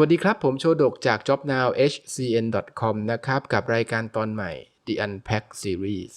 วัสดีครับ ผมโชดกจาก jobnowhcn.com นะครับ กับรายการตอนใหม่ The Unpack Series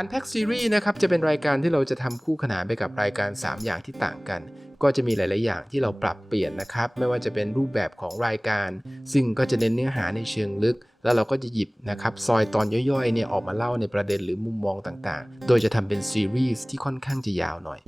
Unpack Series นะครับจะเป็นรายการที่เราจะทำคู่ขนานไปกับรายการ 3 อย่างที่ต่างกัน ก็จะมีหลาย ๆ อย่างที่เราปรับเปลี่ยนนะครับ ไม่ว่าจะเป็นรูปแบบของรายการ ซึ่งก็จะเน้นเนื้อหาในเชิงลึก แล้วเราก็จะหยิบนะครับซอยตอนย่อย ๆ เนี่ยออกมาเล่าในประเด็นหรือมุมมองต่าง ๆ โดยจะทำเป็นซีรีส์ที่ค่อนข้างจะยาวหน่อย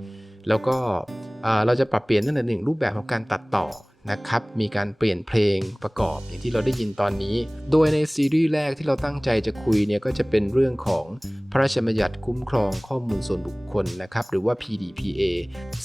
แล้วก็เอ่อเราจะปรับเปลี่ยนตั้งแต่หนึ่งรูปแบบของการตัดต่อ นะครับ มีการเปลี่ยนเพลงประกอบอย่างที่เราได้ยินตอนนี้ โดยในซีรีส์แรกที่เราตั้งใจจะคุยเนี่ยก็จะเป็นเรื่องของพระราชบัญญัติคุ้มครองข้อมูลส่วนบุคคลนะครับ หรือว่า PDPA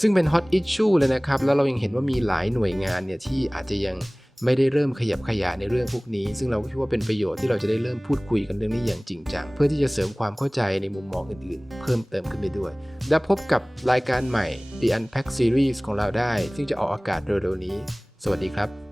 ซึ่งเป็น hot issue เลยนะครับ แล้วเรายังเห็นว่ามีหลายหน่วยงานเนี่ยที่อาจจะยังไม่ได้เริ่มขยับขยายในเรื่องพวกนี้ ซึ่งเราก็คิดว่าเป็นประโยชน์ที่เราจะได้เริ่มพูดคุยกันเรื่องนี้อย่างจริงจัง เพื่อที่จะเสริมความเข้าใจในมุมมองอื่นๆ เพิ่มเติมขึ้นไปด้วย และพบกับรายการใหม่ The Unpack Series ของเราได้ ซึ่งจะออกอากาศเร็วๆนี้ สวัสดีครับ